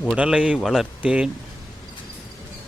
உடலை வளர்த்தேன்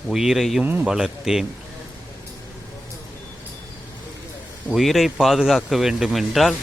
உயிரையும் வளர்த்தேன். உயிரை பாதுகாக்க வேண்டுமென்றால்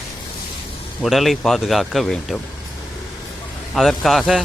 உடலை பாதுகாக்க வேண்டும். அதற்காக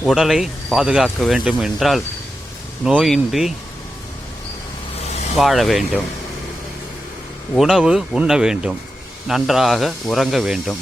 உடலை பாதுகாக்க வேண்டும் என்றால் நோயின்றி வாழ வேண்டும். உணவு உண்ண வேண்டும். நன்றாக உறங்க வேண்டும்.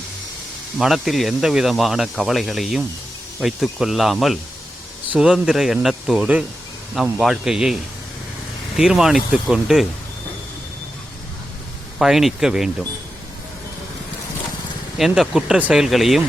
மனத்தில் எந்த விதமான கவலைகளையும் வைத்துக்கொள்ளாமல் சுதந்திர எண்ணத்தோடு நம் வாழ்க்கையை தீர்மானித்து கொண்டு பயணிக்க வேண்டும். எந்த குற்ற செயல்களையும்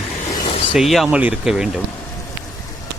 செய்யாமல் இருக்க வேண்டும்.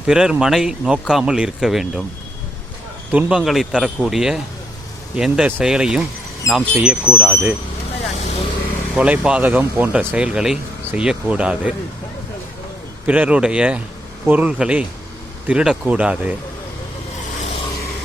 பிறர் மனை நோக்காமல் இருக்க வேண்டும். துன்பங்களை தரக்கூடிய எந்த செயலையும் நாம் செய்யக்கூடாது. கொலைபாதகம் போன்ற செயல்களை செய்யக்கூடாது. பிறருடைய பொருள்களை திருடக்கூடாது.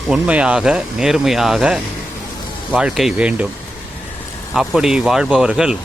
உண்மையாக நேர்மையாக வாழ்க்கை வேண்டும். அப்படி வாழ்பவர்கள்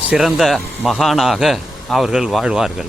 சிறந்த மகானாக அவர்கள் வாழ்வார்கள்.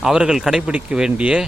அவர்கள் கடைபிடிக்க வேண்டிய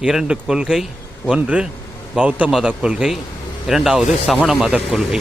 இரண்டு கொள்கை ஒன்று பௌத்த மத கொள்கை இரண்டாவது சமண மத கொள்கை.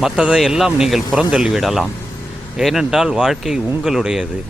மற்றதை எல்லாம் நீங்கள் புறந்தள்ளிவிடலாம். ஏனென்றால் வாழ்க்கை உங்களுடையது.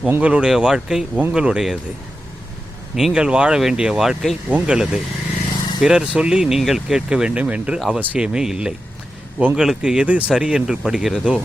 உங்களுடைய வாழ்க்கை உங்களுடையது. நீங்கள் வாழ வேண்டிய வாழ்க்கை உங்களது. பிறர் சொல்லி நீங்கள் கேட்க வேண்டும் என்று அவசியமே இல்லை. உங்களுக்கு எது சரி என்று படுகிறதோ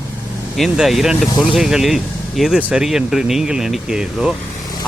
இந்த இரண்டு கொள்கைகளில் எது சரி என்று நீங்கள் நினைக்கிறீர்களோ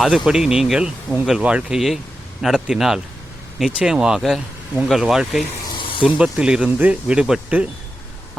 அதுபடி நீங்கள் உங்கள் வாழ்க்கையை நடத்தினால் நிச்சயமாக உங்கள் வாழ்க்கை துன்பத்திலிருந்து விடுபட்டு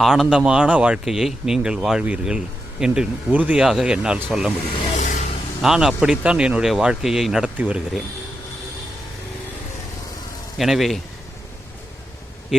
ஆனந்தமான வாழ்க்கையை நீங்கள் வாழ்வீர்கள் என்று உறுதியாக என்னால் சொல்ல முடியும். நான் அப்படித்தான் என்னுடைய வாழ்க்கையை நடத்தி வருகிறேன். எனவே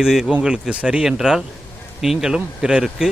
இது உங்களுக்கு சரி என்றால் நீங்களும் பிறருக்கு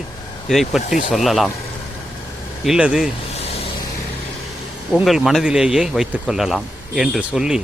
இதை பற்றி சொல்லலாம். இல்லது உங்கள் மனதிலேயே வைத்துக்கொள்ளலாம் என்று சொல்லி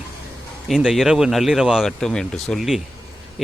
இந்த இரவு நள்ளிரவாகட்டும் என்று சொல்லி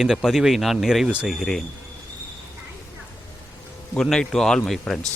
இந்த பதிவை நான் நிறைவு செய்கிறேன். Good night to all my friends